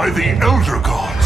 by the Elder God.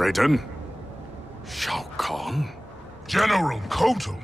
Raiden? Shao Kahn? General Kotal.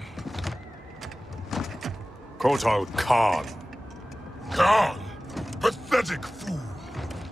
Kotal Kahn. Kahn? Pathetic fool.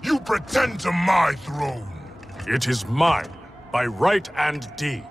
You pretend to my throne. It is mine, by right and deed.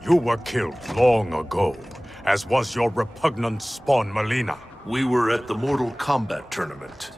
You were killed long ago, as was your repugnant spawn Mileena. We were at the Mortal Kombat tournament.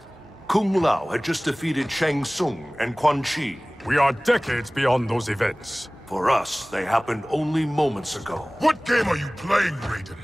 Kung Lao had just defeated Shang Tsung and Quan Chi. We are decades beyond those events. For us, they happened only moments ago. What game are you playing, Raiden?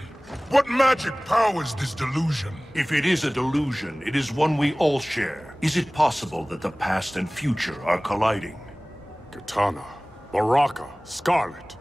What magic powers this delusion? If it is a delusion, it is one we all share. Is it possible that the past and future are colliding? Katana, Baraka, Skarlet,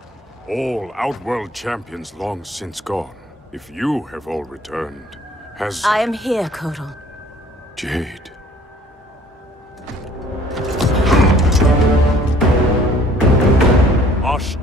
all Outworld champions long since gone. If you have all returned, has... I am here, Kotal. Jade.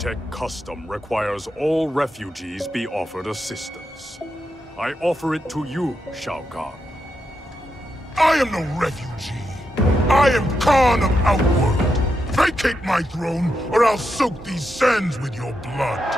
Osh-Tekk custom requires all refugees be offered assistance. I offer it to you, Shao Kahn. I am no refugee. I am Kahn of Outworld. Vacate my throne, or I'll soak these sands with your blood.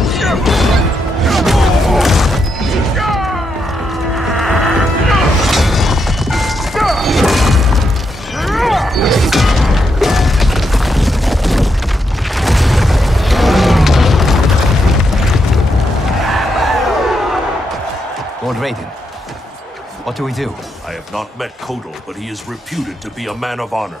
What do we do? I have not met Kotal, but he is reputed to be a man of honor.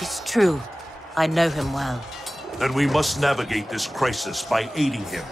It's true. I know him well. Then we must navigate this crisis by aiding him.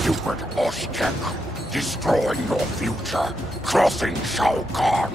Stupid Osh-Tekk, destroying your future, crossing Shao Kahn.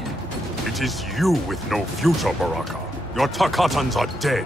It is you with no future, Baraka. Your Tarkatans are dead.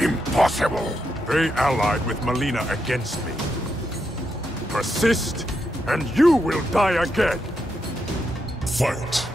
Impossible. They allied with Mileena against me. Persist, and you will die again. Fight.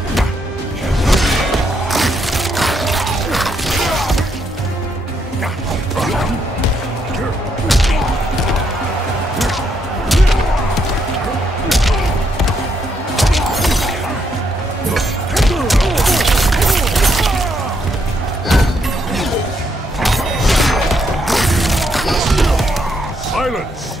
Silence!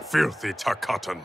Filthy Tarkatan!